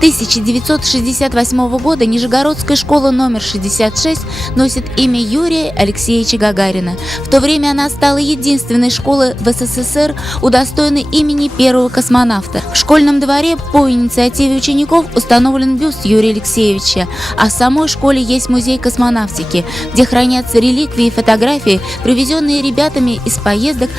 1968 года Нижегородская школа номер 66 носит имя Юрия Алексеевича Гагарина. В то время она стала единственной школой в СССР, удостоенной имени первого космонавта. В школьном дворе по инициативе учеников установлен бюст Юрия Алексеевича, а в самой школе есть музей космонавтики, где хранятся реликвии и фотографии, привезенные ребятами из поездок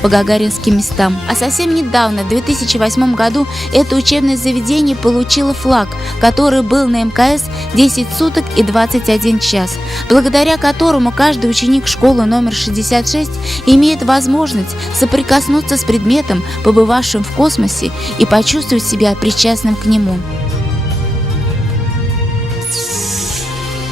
по гагаринским местам. А совсем недавно, в 2008 году, это учебное заведение получило флаг, который был на МКС 10 суток и 21 час, благодаря которому каждый ученик школы номер 66 имеет возможность соприкоснуться с предметом, побывавшим в космосе, и почувствовать себя причастным к нему.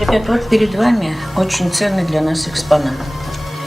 Ребят, вот перед вами очень ценный для нас экспонат.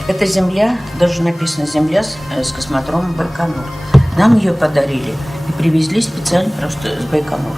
Это земля, даже написано земля с, э, космодрома Байконур. Нам ее подарили и привезли специально просто с Байконур.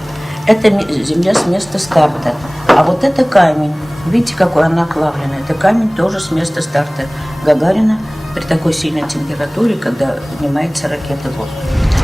Это земля с места старта. А вот это камень. Видите, какой она оплавлена? Это камень тоже с места старта Гагарина при такой сильной температуре, когда поднимается ракета в воздух.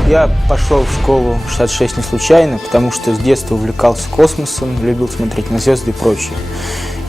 Я пошел в школу 66 не случайно, потому что с детства увлекался космосом, любил смотреть на звезды и прочее.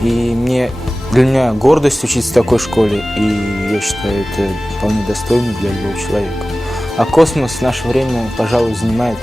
И мне, для меня гордость учиться в такой школе, и я считаю, это вполне достойно для любого человека. А космос в наше время, пожалуй, занимает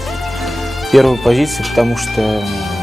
первую позицию, потому что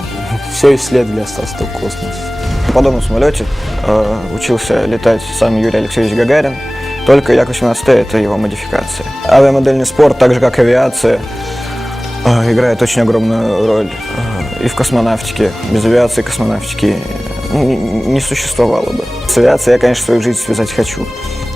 все исследовали, остался только космос. В подобном самолете э, учился летать сам Юрий Алексеевич Гагарин, только Як-18 это его модификация. Авиамодельный спорт, так же как авиация, э, играет очень огромную роль э, и в космонавтике. Без авиации космонавтики не, существовало бы. С авиацией я, конечно, свою жизнь связать хочу.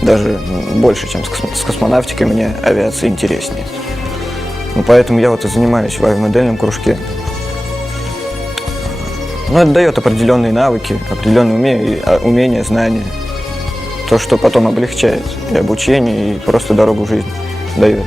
Даже больше, чем с, космо- с космонавтикой, мне авиация интереснее. Ну, поэтому я вот и занимаюсь в авиамодельном кружке. Ну, это дает определенные навыки, определенные уме- а, умения, знания. То, что потом облегчает и обучение, и просто дорогу в жизнь дает.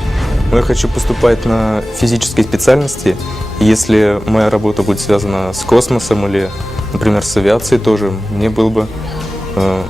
Но я хочу поступать на физические специальности. Если моя работа будет связана с космосом или, например, с авиацией тоже, мне было бы э,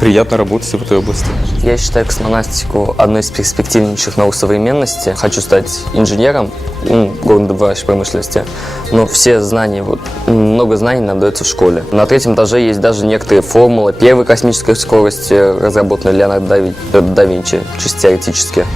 приятно работать в этой области. Я считаю космонавтику одной из перспективнейших наук современности. Хочу стать инженером ну, горнодобывающей промышленности. Но все знания, вот, много знаний нам дается в школе. На третьем этаже есть даже некоторые формулы первой космической скорости, разработанные Леонардо да Винчи, чисто теоретически.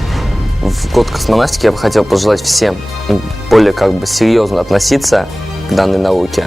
В год космонавтики я бы хотел пожелать всем м, более как бы серьезно относиться к данной науке.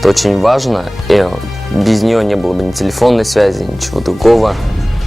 Это очень важно, и без нее не было бы ни телефонной связи, ничего другого.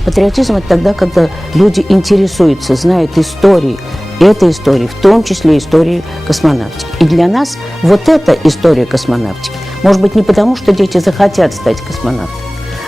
Патриотизм – это тогда, когда люди интересуются, знают истории этой истории, в том числе истории космонавтики. И для нас вот эта история космонавтики, может быть, не потому, что дети захотят стать космонавтами,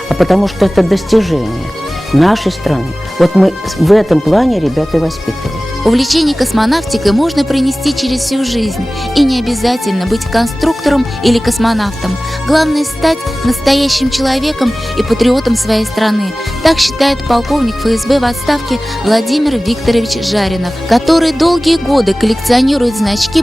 а потому что это достижение нашей страны. Вот мы в этом плане ребята воспитываем. Увлечение космонавтикой можно принести через всю жизнь, и не обязательно быть конструктором или космонавтом. Главное – стать настоящим человеком и патриотом своей страны. Так считает полковник ФСБ в отставке Владимир Викторович Жаринов, который долгие годы коллекционирует значки,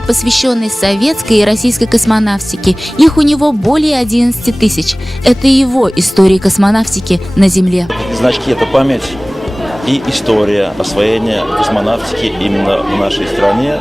посвященные советской и российской космонавтике. Их у него более 11 тысяч. Это его история космонавтики на Земле. Значки – это память и история освоения космонавтики именно в нашей стране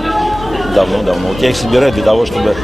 давно-давно. Вот я их собираю для того, чтобы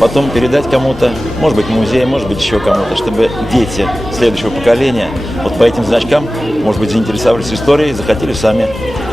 потом передать кому-то, может быть, музей, может быть, еще кому-то, чтобы дети следующего поколения вот по этим значкам, может быть, заинтересовались историей, захотели сами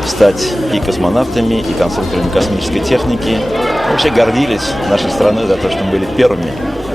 стать и космонавтами, и конструкторами космической техники. Вообще гордились нашей страной за то, что мы были первыми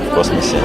в космосе.